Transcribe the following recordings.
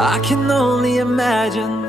I can only imagine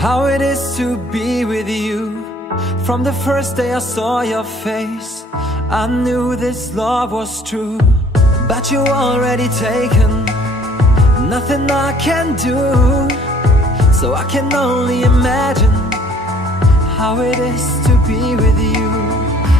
how it is to be with you. From the first day I saw your face, I knew this love was true. But you already taken, nothing I can do. So I can only imagine how it is to be with you.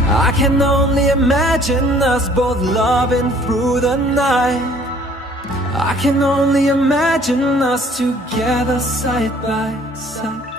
I can only imagine us both loving through the night. I can only imagine us together side by side.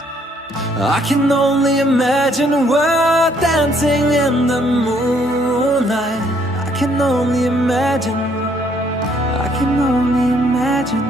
I can only imagine we're dancing in the moonlight. I can only imagine. I can only imagine.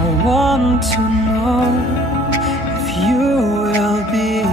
I want to know if you will be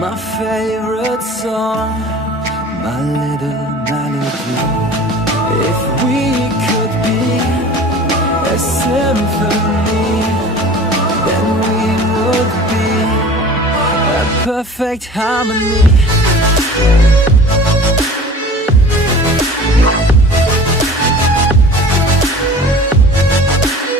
my favorite song, my little melody. Perfect harmony.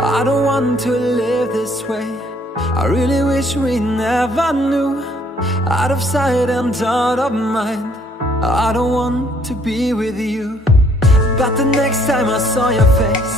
I don't want to live this way. I really wish we never knew. Out of sight and out of mind. I don't want to be with you. But the next time I saw your face,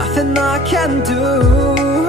nothing I can do.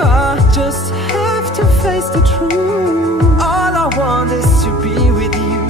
I just have to face the truth. All I want is to be with you.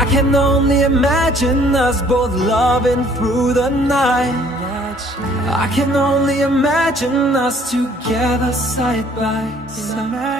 I can only imagine us both loving through the night. I can only imagine us together side by side.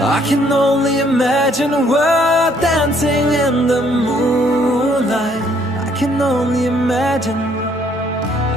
I can only imagine we're dancing in the moonlight. I can only imagine.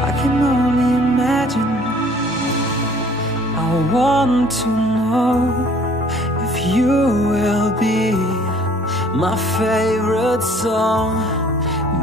I can only imagine. I want to know if you will be my favorite song,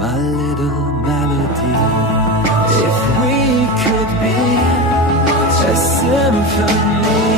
my little melody. Symphony,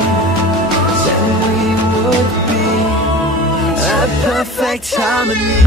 then we would be a perfect harmony.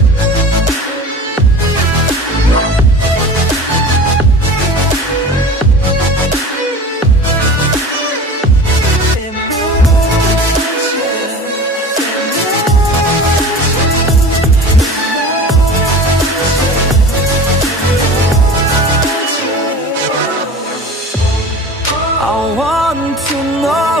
I want to know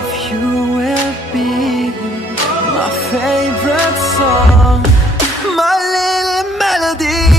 if you will be my favorite song, my little melody.